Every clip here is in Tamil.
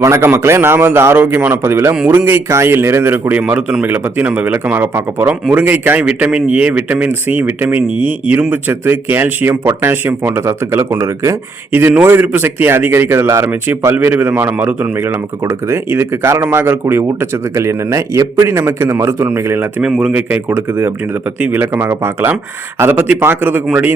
வணக்கம் மக்களே நாம் வந்து ஆரோக்கியமான பதிவில் முருங்கைக்காயில் நிறைந்திருக்கக்கூடிய மருத்துவன்மைகளை பற்றி நம்ம விளக்கமாக பார்க்க போகிறோம் முருங்கைக்காய் vitamin A vitamin C vitamin E இரும்புச்சத்து கால்சியம் பொட்டாசியம் போன்ற சத்துக்களை கொண்டிருக்கு. இது நோய் எதிர்ப்பு சக்தியை அதிகரிக்கிறதுல ஆரம்பித்து பல்வேறு விதமான மருத்துவன்மைகளை நமக்கு கொடுக்குது. இதுக்கு காரணமாக இருக்கக்கூடிய ஊட்டச்சத்துக்கள் என்னென்ன எப்படி நமக்கு இந்த மருத்துவன்மைகள் எல்லாத்தையுமே முருங்கைக்காய் கொடுக்குது அப்படின்றத பற்றி விளக்கமாக பார்க்கலாம். அதை பற்றி பார்க்குறதுக்கு முன்னாடி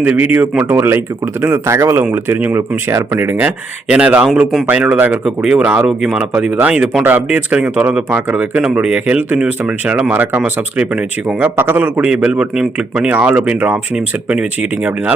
இந்த வீடியோவுக்கு மட்டும் ஒரு லைக் கொடுத்துட்டு இந்த தகவலை உங்களுக்கு தெரிஞ்சவங்களுக்கும் ஷேர் பண்ணிவிடுங்க ஏன்னா அது அவங்களுக்கும் பயனுள்ளதாக இருக்கக்கூடிய ஒரு ஆரோக்கியமான பதிவு தான். இது போன்ற அப்டேட்ஸ்களை நீங்கள் தொடர்ந்து பார்க்குறதுக்கு நம்மளுடைய ஹெல்த் நியூஸ் தமிழ் சேனலை மறக்காமல் சப்ஸ்கிரைப் பண்ணி வச்சுக்கோங்க. பக்கத்தில் இருக்கக்கூடிய பெல் பட்டனையும் கிளிக் பண்ணி ஆல் அப்படின்ற ஆப்ஷனையும் செட் பண்ணி வச்சுக்கிட்டீங்க அப்படின்னா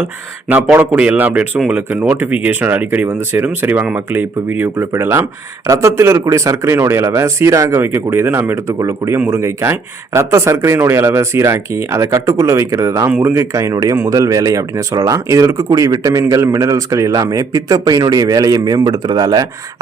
நான் போடக்கூடிய எல்லா அப்டேட்ஸும் உங்களுக்கு நோட்டிஃபிகேஷன் அடிக்கடி வந்து சேரும். சரி வாங்க மக்களை இப்போ வீடியோக்குள்ளே போயிடலாம். ரத்தத்தில் இருக்கக்கூடிய சர்க்கரையினுடைய அளவை சீராக வைக்கக்கூடியது நாம் எடுத்துக்கொள்ளக்கூடிய முருங்கைக்காய். ரத்த சர்க்கரையினுடைய அளவை சீராக்கி அதை கட்டுக்குள்ளே வைக்கிறது தான் முருங்கைக்காயினுடைய முதல் வேலை அப்படின்னு சொல்லலாம். இதில் இருக்கக்கூடிய விட்டமின்கள் மினரல்ஸ்கள் எல்லாமே பித்தப்பையினுடைய வேலையை மேம்படுத்துறதால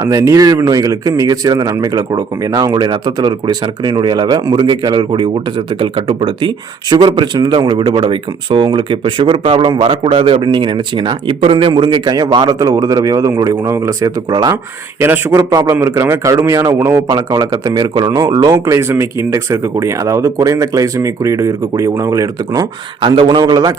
அந்த நீரிழிவு நோய் மிக மிகச்சிறந்த நன்மைகளை கொடுக்கும். ஏன்னா அவங்களுடைய ரத்தத்தில் இருக்கக்கூடிய சர்க்கரையினுடைய அளவை முருங்கைக்காயில் இருக்கக்கூடிய ஊட்டச்சத்துக்கள் கட்டுப்படுத்தி சுகர் பிரச்சனையிலிருந்து அவங்களை விடுபட வைக்கும். ஸோ உங்களுக்கு இப்போ சுகர் ப்ராப்ளம் வரக்கூடாது அப்படின்னு நீங்கள் நினச்சிங்கன்னா இப்போ இருந்தே முருங்கைக்காயை வாரத்தில் ஒரு தடவையாவது உங்களுடைய உணவுகளை சேர்த்துக்கொள்ளலாம் ஏன்னா சுகர் ப்ராப்ளம் இருக்கிறவங்க கடுமையான உணவு பழக்க வழக்கத்தை மேற்கொள்ளணும். லோ கிளைசமிக் இண்டெக்ஸ் இருக்கக்கூடிய அதாவது குறைந்த கிளைசமிக் குறியீடு இருக்கக்கூடிய உணவுகளை எடுத்துக்கணும். அந்த உணவுகளில் தான்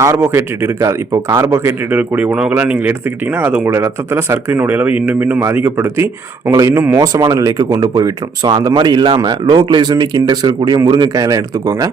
கார்போஹைட்ரேட் இருக்காது. இப்போ கார்போஹைட்ரேட் இருக்கக்கூடிய உணவுகளை நீங்கள் எடுத்துக்கிட்டிங்கன்னா அது உங்களுடைய ரத்தத்தில் சர்க்கரையினுடைய அளவை இன்னும் இன்னும் அதிகப்படுத்தி உங்களை இன்னும் மோசமான நிலைக்கு கொண்டு போய்விட்டுரும் ஸோ அந்த மாதிரி இல்லாமல் லோ கிளைசமிக் இண்டெக்ஸ் இருக்கக்கூடிய முருங்கைக்காயெல்லாம் எடுத்துக்கோங்க.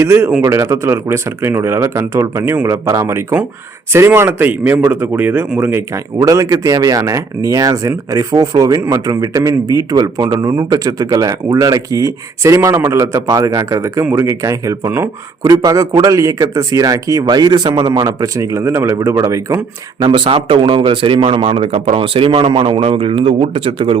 இது உங்களுடைய ரத்தத்தில் இருக்கக்கூடிய சர்க்கரையினுடைய அளவை கண்ட்ரோல் பண்ணி உங்களை பராமரிக்கும். செரிமானத்தை மேம்படுத்தக்கூடியது முருங்கைக்காய். உடலுக்கு தேவையான நியாசின் ரிஃபோஃப்ளோவின் மற்றும் விட்டமின் பி டுவெல் போன்ற நுண்ணூட்டச்சத்துக்களை உள்ளடக்கி செரிமான மண்டலத்தை பாதுகாக்கிறதுக்கு முருங்கைக்காய் ஹெல்ப் பண்ணும். குறிப்பாக குடல் இயக்கத்தை சீராக்கி வயிறு சம்பந்தமான பிரச்சனைகள்லேருந்து நம்மளை விடுபட வைக்கும். நம்ம சாப்பிட்ட உணவுகள் செரிமானம் ஆனதுக்கப்புறம் செரிமானமான உணவுகளிலிருந்து ஊட்டச்சத்துக்கள்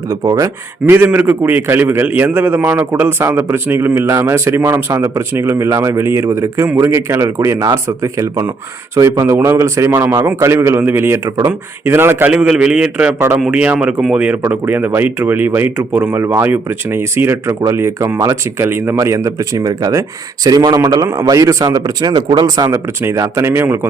ஏற்பட்டது போக மீதம் இருக்கக்கூடிய கழிவுகள் எந்த விதமான குடல் சார்ந்த பிரச்சனைகளும் இல்லாமல் செரிமானம் சார்ந்த பிரச்சனைகளும் இல்லாமல் வெளியேறுவதற்கு முருங்கைக்காயில் இருக்கக்கூடிய நார் சத்து ஹெல்ப் பண்ணும். ஸோ இப்போ அந்த உணவுகள் செரிமானமாகும் கழிவுகள் வந்து வெளியேற்றப்படும். இதனால் கழிவுகள் வெளியேற்றப்பட முடியாமல் இருக்கும்போது ஏற்படக்கூடிய அந்த வயிற்று வலி வயிற்று பொறுமல் வாயு பிரச்சனை சீரற்ற குடல் இயக்கம் மலச்சிக்கல் இந்த மாதிரி எந்த பிரச்சனையும் இருக்காது. செரிமான மண்டலம் வயிறு சார்ந்த பிரச்சனை அந்த குடல் சார்ந்த பிரச்சனை இது அத்தனையுமே உங்களுக்கு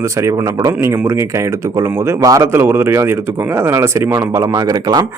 வந்து சரி பண்ணப்படும். நீங்கள் முருங்கைக்காய் எடுத்துக்கொள்ளும் போது வாரத்தில் ஒரு தடவையாவது எடுத்துக்கோங்க அதனால் செரிமானம் பலமாக இருக்கலாம்.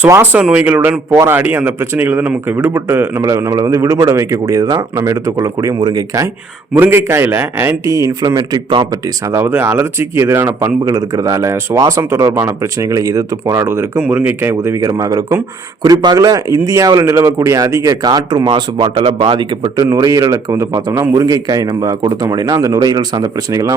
சுவாச நோய்களுடன் போராடி அந்த பிரச்சனைகள் நமக்கு விடுபட்டு நம்மளை நம்மளை வந்து விடுபட வைக்கக்கூடியது தான் நம்ம எடுத்துக்கொள்ளக்கூடிய முருங்கைக்காய். முருங்கைக்காயில் ஆன்டி இன்ஃப்ளமேட்ரிக் ப்ராப்பர்ட்டிஸ் அதாவது அலர்ச்சிக்கு எதிரான பண்புகள் இருக்கிறதால சுவாசம் தொடர்பான பிரச்சனைகளை எதிர்த்து போராடுவதற்கு முருங்கைக்காய் உதவிகரமாக இருக்கும். குறிப்பாக இந்தியாவில் நிலவக்கூடிய அதிக காற்று மாசுபாட்டால் பாதிக்கப்பட்டு நுரையீரலுக்கு வந்து பார்த்தோம்னா முருங்கைக்காய் நம்ம கொடுத்தோம் அப்படின்னா அந்த நுரையீரல் சார்ந்த பிரச்சனைகள்லாம்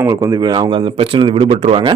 அவங்களுக்கு வந்து அவங்க அந்த பிரச்சனை விடுபட்டுருவாங்க.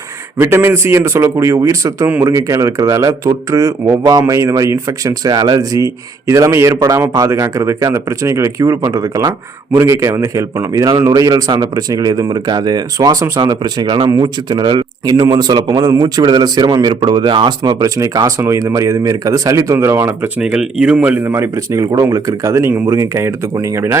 விட்டமின் சி என்று சொல்லக்கூடிய உயிர் சத்தும் முருங்கைக்காயில் இருக்கிறதால தொற்று ஒவ்வாமை இந்த மாதிரி இன்ஃபெக்ஷன்ஸு அலர்ஜி இதெல்லாமே ஏற்படாமல் பாதுகாக்கிறதுக்கு அந்த பிரச்சனைகளை க்யூர் பண்ணுறதுக்கெல்லாம் முருங்கைக்காய் வந்து ஹெல்ப் பண்ணும். இதனால் நுரையீரல் சார்ந்த பிரச்சனைகள் எதுவும் இருக்காது. சுவாசம் சார்ந்த பிரச்சனைகள்னா மூச்சு திணறல். இன்னும் வந்து சொல்ல போகும்போது அந்த மூச்சு விடுதலை சிரமம் ஏற்படுவது ஆஸ்துமா பிரச்சனை காச நோய் இந்த மாதிரி எதுவுமே இருக்காது. சளி தொந்தரவான பிரச்சனைகள் இருமல் இந்த மாதிரி பிரச்சனைகள் கூட உங்களுக்கு இருக்காது. நீங்கள் முருங்கைக்காய் எடுத்துக்கொண்டீங்க அப்படின்னா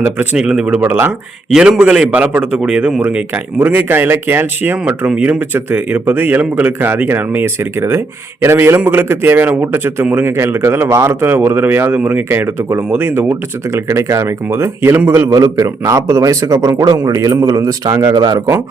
அந்த பிரச்சனைகள்லேருந்து விடுபடலாம். எலும்புகளை பலப்படுத்தக்கூடியது முருங்கைக்காய். முருங்கைக்காயில் கால்சியம் மற்றும் இரும்புச்சத்து இருப்பது எலும்புகளுக்கு அதிக நன்மையை சேர்க்கிறது. எனவே எலும்புகளுக்கு தேவையான ஊட்டச்சத்து முருங்கைக்காயில் இருக்கிறதால வாரத்தில் ஒரு தடவையாவது முருங்கைக்காய் எடுத்துக்கொள்ளும் போது இந்த ஊட்டச்சத்துக்கள் கிடைக்க ஆரம்பிக்கும் போது எலும்புகள் வலுப்பெறும். நாற்பது வயசுக்கு அப்புறம் கூட உங்களுடைய எலும்புகள் வந்து ஸ்ட்ராங்காக தான் இருக்கும்.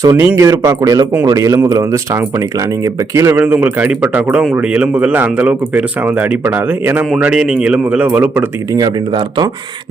ஸோ நீங்கள் எதிர்பார்க்கக்கூடிய அளவுக்கு உங்களுடைய எலும்புகளை வந்து ஸ்ட்ராங் பண்ணிக்கலாம். நீங்கள் இப்போ கீழே விழுந்து உங்களுக்கு அடிபட்டால் கூட உங்களுடைய எலும்புகளில் அந்தளவுக்கு பெருசாக வந்து அடிப்படாது ஏன்னா முன்னாடியே நீங்கள் எலும்புகளை வலுப்படுத்திக்கிட்டீங்க அப்படின்றது அர்த்தம்.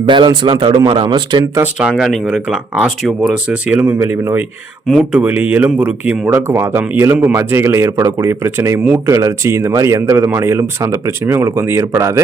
பேலன்ஸ்லாம் தடுமாறாமல் ஸ்ட்ரென்த்தாக ஸ்ட்ராங்காக நீங்கள் இருக்கலாம். ஆஸ்டியோபோரோசிஸ் எலும்பு மெலிவு நோய் மூட்டு வலி எலும்புருக்கி முடக்குவாதம் எலும்பு மஜ்ஜைகளில் ஏற்படக்கூடிய பிரச்சனை மூட்டு அலர்ச்சி இந்த மாதிரி எந்த விதமான எலும்பு சார்ந்த பிரச்சனையுமே உங்களுக்கு வந்து ஏற்படாது.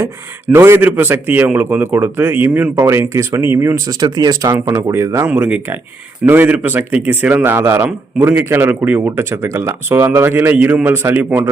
நோய் எதிர்ப்பு சக்தியை உங்களுக்கு வந்து கொடுத்து இம்யூன் பவரை இன்க்ரீஸ் பண்ணி இம்யூன் சிஸ்டத்தையே ஸ்ட்ராங் பண்ணக்கூடியது தான் முருங்கைக்காய். நோய் எதிர்ப்பு சக்திக்கு சிறந்த ஆதாரம் முருங்கைக்காயில் இருக்கக்கூடிய ஊட்டச்சத்துக்கள் தான். ஸோ அந்த வகையில் இருமல் சளி போன்ற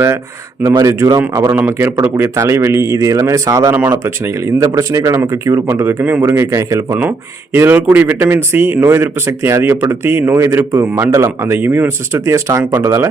இந்த மாதிரி ஜுரம் அப்புறம் நமக்கு ஏற்படக்கூடிய தலைவலி இது எல்லாமே சாதாரணமான பிரச்சனைகள். இந்த பிரச்சனைகளை நமக்கு க்யூர் பண்ணுறதுக்குமே முருங்கைக்காய் ஹெல்ப் பண்ணும். இதில் இருக்கக்கூடிய விட்டமின் சி நோய் எதிர்ப்பு சக்தியை அதிகப்படுத்தி நோய் எதிர்ப்பு மண்டலம் அந்த இம்யூன் சிஸ்டத்தையே ஸ்ட்ராங் பண்ணுறதால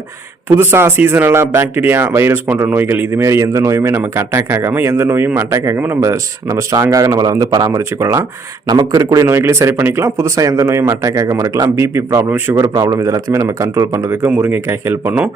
புதுசாக சீசனலாக பாக்டீரியா வைரஸ் போன்ற நோய்கள் இதுமாரி எந்த நோயுமே நமக்கு அட்டாக் ஆகாமல் எந்த நோயும் அட்டாக் ஆகாமல் நம்ம நம்ம ஸ்ட்ராங்காக நம்மளை வந்து பராமரித்து கொள்ளலாம். நமக்கு இருக்கக்கூடிய நோய்களையும் சரி பண்ணிக்கலாம். புதுசாக எந்த நோயும் அட்டாக் ஆகாமல் இருக்கலாம். பிபி ப்ராப்ளம் சுகர் ப்ராப்ளம் இது எல்லாத்தையுமே நம்ம கண்ட்ரோல் பண்ணுறதுக்கு முருங்கைக்காய் ஹெல்ப் பண்ணும்.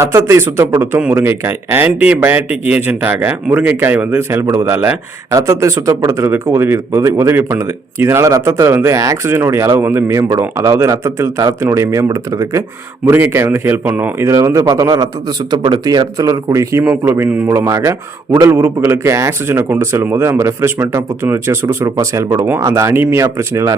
ரத்தத்தை சுத்தப்படுத்தும் முருங்கைக்காய். ஆன்டிபயாட்டிக் ஏஜென்ட்டாக முருங்கைக்காய் வந்து செயல்படுவதால் ரத்தத்தை சுத்தப்படுத்துறதுக்கு உதவி உதவி உதவி பண்ணுது. இதனால் ரத்தத்தில் வந்து ஆக்சிஜனுடைய அளவு வந்து மேம்படும். அதாவது ரத்தத்தில் தரத்தினுடைய மேம்படுத்துறதுக்கு முருங்கைக்காய் வந்து ஹெல்ப் பண்ணும். இதில் வந்து பார்த்தோம்னா ரத்தத்தை சுத்தப்படுத்தி ரத்தத்தில் இருக்கக்கூடிய ஹீமோகுளோபின் மூலமாக மூலமாக உடல் உறுப்புகளுக்கு ஆக்சிஜனை கொண்டு செல்லும்போது நம்ம ரெஃப்ரெஷ்மெண்ட்டாக புத்துணர்ச்சியாக சுறுசுறுப்பாக செயல்படுவோம். அந்த அனிமியா பிரச்சனைலாம்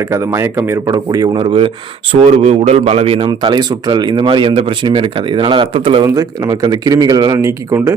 இருக்காது. மயக்கம் ஏற்படக்கூடிய உணர்வு சோர்வு உடல் பலவீனம் தலை சுற்றல் இந்த மாதிரி எந்த பிரச்சனையுமே இருக்காது. இதனால் ரத்தத்தில் வந்து நமக்கு அந்த கிருமிகள் எல்லாம் நீக்கி கொண்டு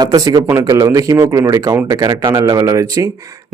ரத்த சிகப்பணுக்களில் வந்து ஹீமோக்ளோனுடைய கவுண்ட்டை கரெக்டான லெவலில் வச்சு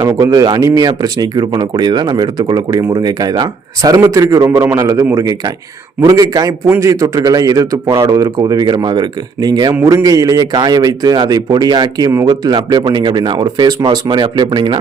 நமக்கு வந்து அனிமியா பிரச்சனையை க்யூர் பண்ணக்கூடியதை நம்ம எடுத்துக்கொள்ளக்கூடிய முருங்கைக்காய் தான். சருமத்திற்கு ரொம்ப ரொம்ப நல்லது முருங்கைக்காய். முருங்கைக்காய் பூஞ்சை தொற்றுகளை எதிர்த்து போராடுவதற்கு உதவிகரமாக இருக்குது நீங்கள் முருங்கை இலையை காய வைத்து அதை பொடியாக்கி முகத்தில் அப்ளை பண்ணீங்க அப்படின்னா ஒரு ஃபேஸ் மாஸ்க் மாதிரி அப்ளை பண்ணிங்கன்னா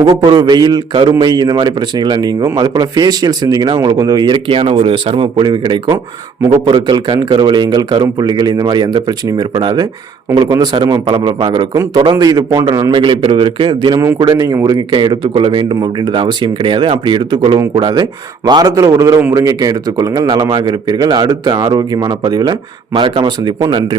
முகப்பொரு வெயில் கருமை இந்த மாதிரி பிரச்சனைகள்லாம் நீங்கும். அதுபோல் ஃபேஷியல் செஞ்சிங்கன்னா உங்களுக்கு வந்து இயற்கையான ஒரு சரும பொழிவு கிடைக்கும். முகப்பொருட்கள் கண் கருவளையங்கள் கரும்புள்ளிகள் இந்த மாதிரி எந்த பிரச்சனையும் ஏற்படாது. உங்களுக்கு வந்து சருமம் பளபளப்பாக இருக்கும். தொடர்ந்து இது போன்ற நன்மைகளை பெறுவதற்கு தினமும் கூட நீங்கள் நீங்கள் முருங்கைக்காய் எடுத்துக்கொள்ள வேண்டும் அப்படின்றது அவசியம் கிடையாது. அப்படி எடுத்துக்கொள்ளவும் கூடாது. வாரத்தில் ஒரு தடவை முருங்கைக்காய் எடுத்துக்கொள்ளுங்கள். நலமாக இருப்பீர்கள். அடுத்த ஆரோக்கியமான பதிவில் மறக்காமல் சந்திப்போம். நன்றி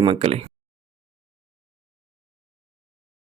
மக்களே.